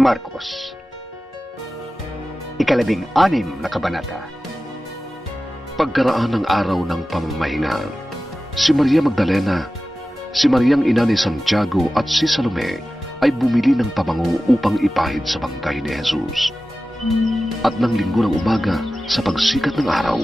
Marcos Ikalabing anim na kabanata Pagkaraan ng araw ng pamamahinga, si Maria Magdalena, si Mariang ina ni Santiago at si Salome ay bumili ng pabango upang ipahid sa bangkay ni Jesus. At ng linggo ng umaga, sa pagsikat ng araw,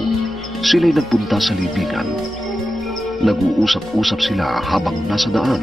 sila'y nagpunta sa libingan. Nag-uusap-usap sila habang nasa daan.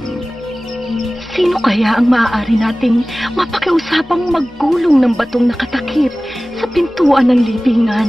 Sino kaya ang maaari nating mapakiusapang maggulong ng batong nakatakip sa pintuan ng libingan?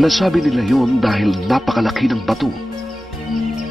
Nasabi nila yon dahil napakalaki ng bato.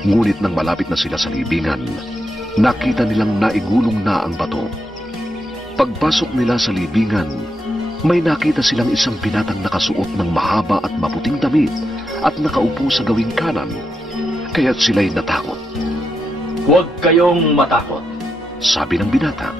Ngunit nang malapit na sila sa libingan, nakita nilang naigulong na ang bato. Pagpasok nila sa libingan, may nakita silang isang binatang nakasuot ng mahaba at maputing damit at nakaupo sa gawing kanan. Kaya't sila'y natakot. Huwag kayong matakot. Sabi ng binata,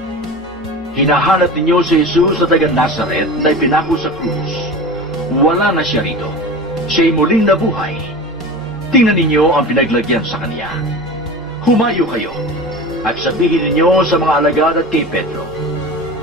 Hinahanap ninyo si Jesus sa taga Nazaret na ipinako sa krus. Wala na siya rito. Siya'y muling nabuhay. Tingnan ninyo ang pinaglagyan sa kanya. Humayo kayo at sabihin ninyo sa mga alagad at kay Pedro,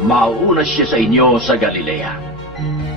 mauuna siya sa inyo sa Galilea.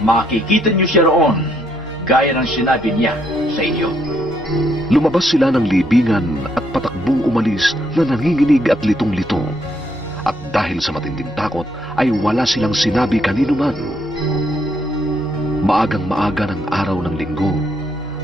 Makikita niyo siya roon, gaya ng sinabi niya sa inyo. lumabas sila ng libingan at patakbong umalis na nanginginig at litong-lito. At dahil sa matinding takot ay wala silang sinabi kanino man. Maagang maaga ng araw ng linggo,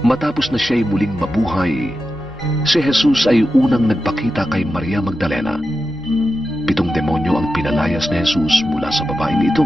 matapos na siya'y muling mabuhay, si Jesus ay unang nagpakita kay Maria Magdalena. Pitong demonyo ang pinalayas ni Jesus mula sa babaeng ito.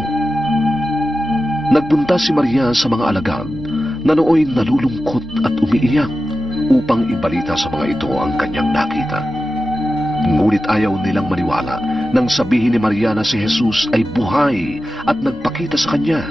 Nagpunta si Maria sa mga alagad na nooy nalulungkot at umiiyak upang ibalita sa mga ito ang kanyang nakita. Ngunit ayaw nilang maniwala nang sabihin ni Maria na si Jesus ay buhay at nagpakita sa kanya.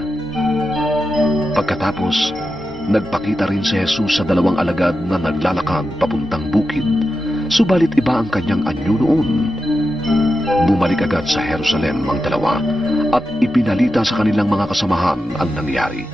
Pagkatapos, nagpakita rin si Jesus sa dalawang alagad na naglalakad papuntang bukid, subalit iba ang kanyang anyo noon. Bumalik agad sa Jerusalem ang dalawa at ipinalita sa kanilang mga kasamahan ang nangyari.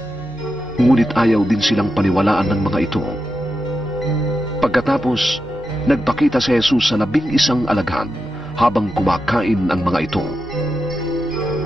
Ngunit ayaw din silang paniwalaan ng mga ito. Pagkatapos, nagpakita si Jesus sa labing isang alagad habang kumakain ang mga ito.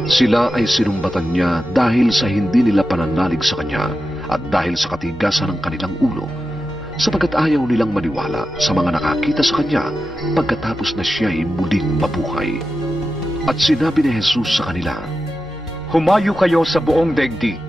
Sila ay sinumbatan niya dahil sa hindi nila pananalig sa kanya at dahil sa katigasan ng kanilang ulo, sapagkat ayaw nilang maniwala sa mga nakakita sa kanya pagkatapos na siya'y muling mabuhay. At sinabi ni Jesus sa kanila, Humayo kayo sa buong daigdig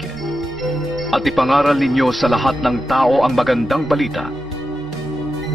at ipangaral ninyo sa lahat ng tao ang magandang balita.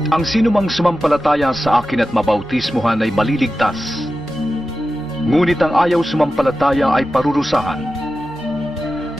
Ang sinumang sumampalataya sa akin at mabautismuhan ay maliligtas. Ngunit ang ayaw sumampalataya ay parurusahan.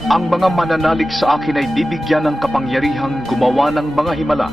Ang mga mananalig sa akin ay bibigyan ng kapangyarihang gumawa ng mga himala.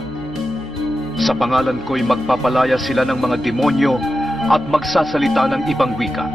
Sa pangalan ko'y magpapalaya sila ng mga demonyo at magsasalita ng ibang wika.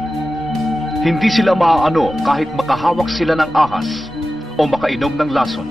Hindi sila maaano kahit makahawak sila ng ahas o makainom ng lason.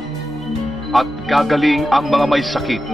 At gagaling ang mga may sakit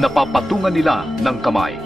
na papatungan nila ng kamay.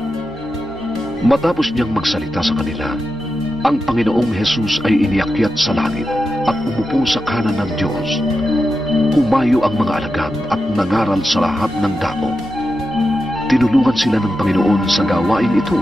Matapos niyang magsalita sa kanila, ang Panginoong Hesus ay iniakyat sa langit at umupo sa kanan ng Diyos. Humayo ang mga alagad at nangaral sa lahat ng dako. Tinulungan sila ng Panginoon sa gawain ito.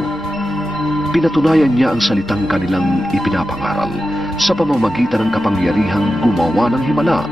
Pinatunayan niya ang salitang kanilang ipinapangaral sa pamamagitan ng kapangyarihang gumawa ng himala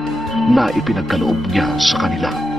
na ipinagkaloob niya sa kanila.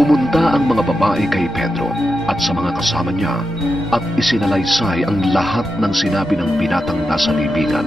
Pumunta ang mga babae kay Pedro at sa mga kasama niya at isinalaysay ang lahat ng sinabi ng binatang nasa libingan.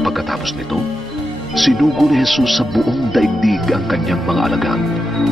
Pagkatapos nito, sinugo ni Jesus sa buong daigdig ang kanyang mga alagad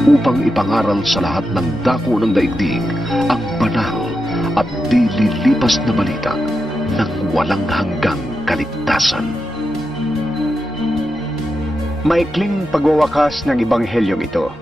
upang ipangaral sa lahat ng dako ng daigdig ang banal at di lilipas na balita ng walang hanggang kaligtasan. Maikling pagwawakas ng Ibanghelyong ito.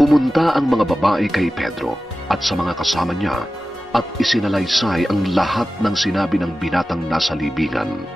Pumunta ang mga babae kay Pedro at sa mga kasama niya at isinalaysay ang lahat ng sinabi ng binatang nasa libingan.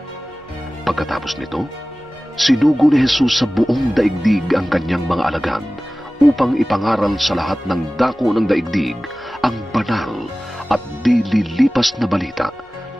Pagkatapos nito, sinugo ni Jesus sa buong daigdig ang kanyang mga alagad upang ipangaral sa lahat ng dako ng daigdig ang banal at di lilipas na balita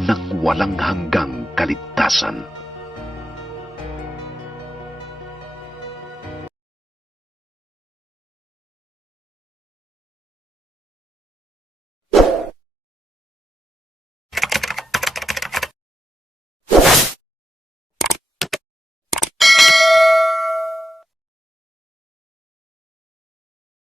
ng walang hanggang kaligtasan.